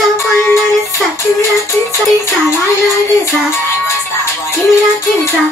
Give me that pizza, pizza, I love pizza. Give me that pizza.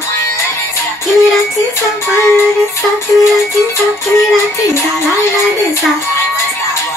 Give me that pizza, I love pizza. Give me that pizza, give me that pizza, I love pizza.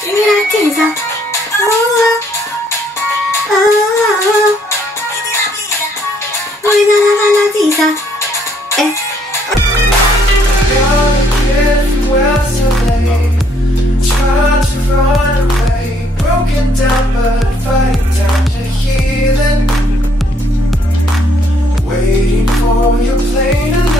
Give me that pizza. Oh.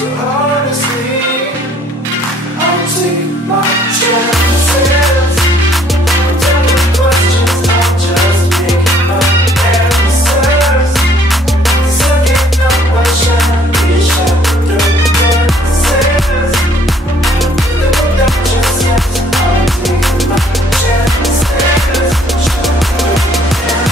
so hard.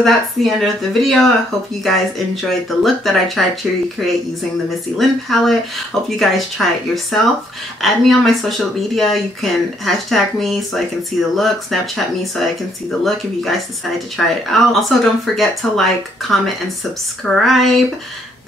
So that's the end of the video. I hope you guys enjoyed the look that I tried to recreate using the Missy Lynn palette. Hope you guys try it yourself. Add me on my social media. You can hashtag me so I can see the look, Snapchat me so I can see the look if you guys decide to try it out. Also, don't forget to like, comment, and subscribe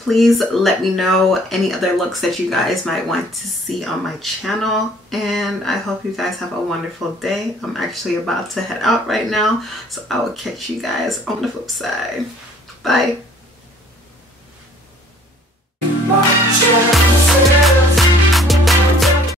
please let me know any other looks that you guys might want to see on my channel and I hope you guys have a wonderful day. I'm actually about to head out right now so I will catch you guys on the flip side. Bye.